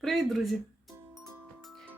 Привіт, друзі!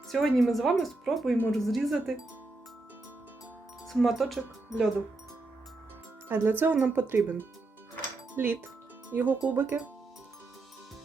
Сьогодні ми з вами спробуємо розрізати шматочок льоду. А для цього нам потрібен лід, його кубики,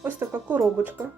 ось така коробочка,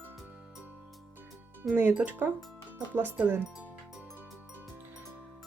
ниточка та пластилин.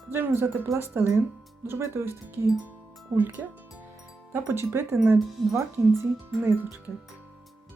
Потрібно взяти пластилин, зробити ось такі кульки та почепити на два кінці ниточки.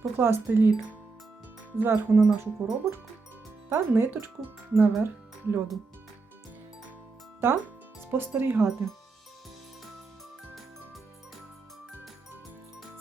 Покласти лід зверху на нашу коробочку та ниточку наверх льоду. Та спостерігати.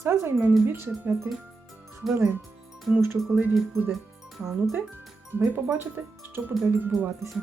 Це займе не більше 5 хвилин, тому що коли лід буде танути, ви побачите, що буде відбуватися.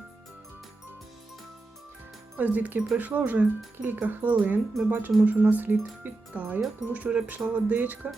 Ось, дітки, пройшло вже кілька хвилин. Ми бачимо, що у нас лід підтає, тому що вже пішла водичка.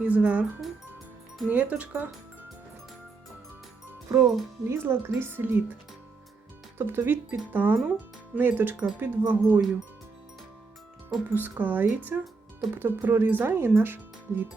І зверху ниточка пролізла крізь лід. Тобто від підтану ниточка під вагою опускається, тобто прорізає наш лід.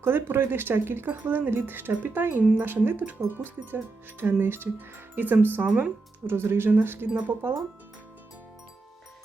Коли пройде ще кілька хвилин, лід ще підтає і наша ниточка опуститься ще нижче. І цим самим розріже наш лід напополам.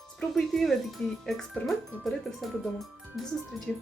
Спробуйте ви такий експеримент повторити в себе вдома. До зустрічі!